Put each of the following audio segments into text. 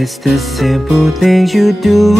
It's the simple things you do.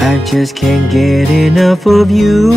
I just can't get enough of you.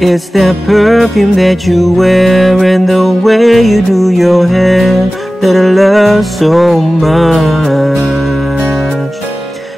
It's that perfume that you wear and the way you do your hair that I love so much.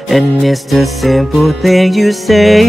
And it's the simple things you say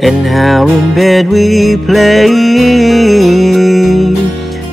and how in bed we play.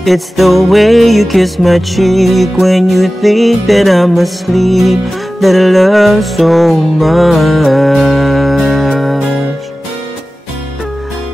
It's the way you kiss my cheek when you think that I'm asleep that I love so much.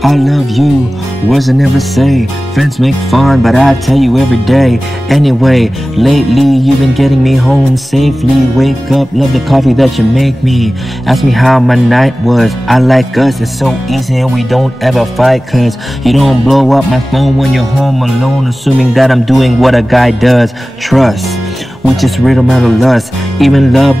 I love you, words I never say. Friends make fun, but I tell you every day. Anyway, lately you've been getting me home safely. Wake up, love the coffee that you make me. Ask me how my night was. I like us, it's so easy and we don't ever fight. Cause you don't blow up my phone when you're home alone, assuming that I'm doing what a guy does. Trust we just rhythm out of lust. Even love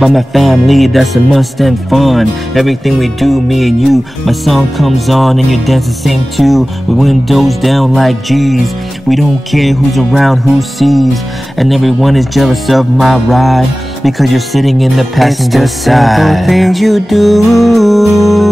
by my family, that's a must and fun. Everything we do, me and you. My song comes on and you dance and sing too. We windows down like G's. We don't care who's around, who sees. And everyone is jealous of my ride. Because you're sitting in the passenger it's the side. Simple things you do.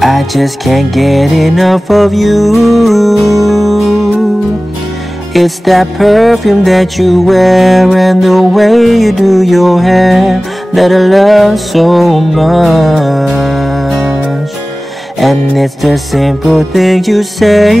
I just can't get enough of you. It's that perfume that you wear and the way you do your hair that I love so much. And it's the simple things you say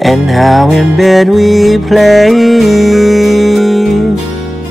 and how in bed we play.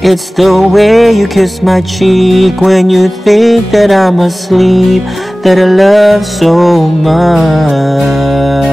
It's the way you kiss my cheek when you think that I'm asleep that I love so much.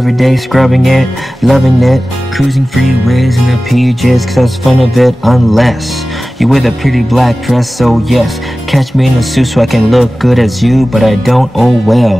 Every day scrubbing it, loving it Cruising freeways in the PJs cause that's fun of it Unless you wear the pretty black dress So yes, catch me in a suit so I can look good as you But I don't, oh well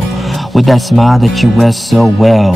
With that smile that you wear so well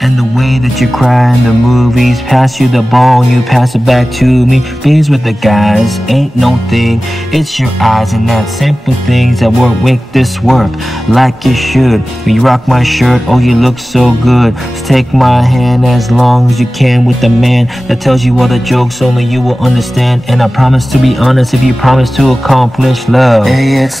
and the way that you cry in the movies Pass you the ball and you pass it back to me. Beans with the guys ain't no thing. It's your eyes and that simple things That work make this work like it should. When you rock my shirt, oh you look so good. Just take my hand as long as you can With the man that tells you all the jokes Only you will understand. And I promise to be honest If you promise to accomplish love Hey, it's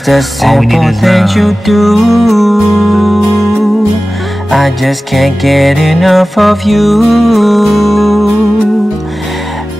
the simple things you do I just can't get enough of you.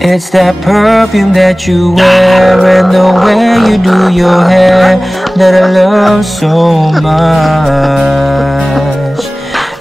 It's that perfume that you wear And the way you do your hair That I love so much.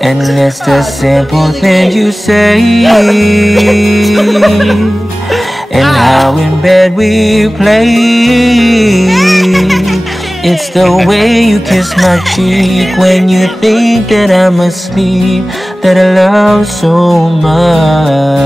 And it's the simple things you say. And how in bed we play it's the way you kiss my cheek when you think that I'm asleep that I love so much.